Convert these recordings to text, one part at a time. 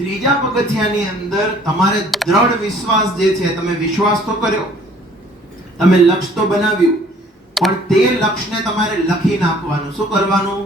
ત્રીજા પગથિયાની અંદર તમારે દ્રઢ વિશ્વાસ જે છે, તમે વિશ્વાસ તો કર્યો. તમે લક્ષ્ય તો બનાવ્યું, પણ તે લક્ષ્યને તમારે લખી નાખવાનું. શું કરવાનું?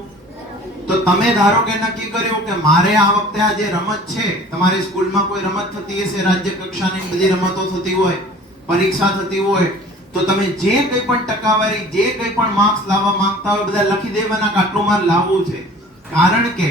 તો તમે ધારો કે નક્કી કર્યું કે મારે આ વખતે આ જે રમત છે, તમારી સ્કૂલમાં કોઈ રમત થતી હશે, રાજ્ય કક્ષાની બધી રમતો થતી હોય, પરીક્ષા થતી હોય, તો તમે જે કંઈ પણ ટકાવારી, જે કંઈ પણ માર્ક્સ લાવવા માંગતા હોય, બધા લખી દેવાના કે મારે લાવવું છે. કારણ કે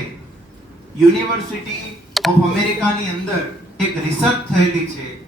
યુનિવર્સિટી ઓફ અમેરિકાની અંદર એક રિસર્ચ થયેલી છે,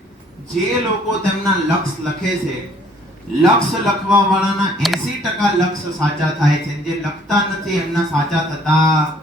જે લોકો તેમના લક્ષ્ય લખે છે. લક્ષ્ય લખવા વાળાના 80% લક્ષ સાચા થાય છે. જે લખતા નથી, એમના સાચા થતા.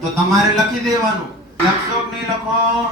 તો તમારે લખી દેવાનું. લખશો કે નહીં લખો?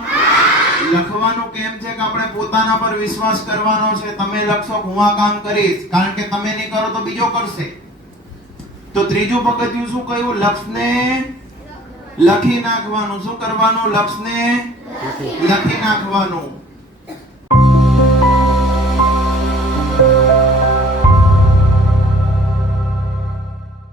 લખવાનું કેમ છે કે આપણે પોતાના પર વિશ્વાસ કરવાનો છે? તમે લખશો હું આ કામ કરીશ. કારણ કે તમે નહીં કરો તો બીજો કરશે. તો ત્રીજું પગથિયું શું કહ્યું? લક્ષ્યને લખી નાખવાનું. શું કરવાનું? લક્ષને લખી નાખવાનું.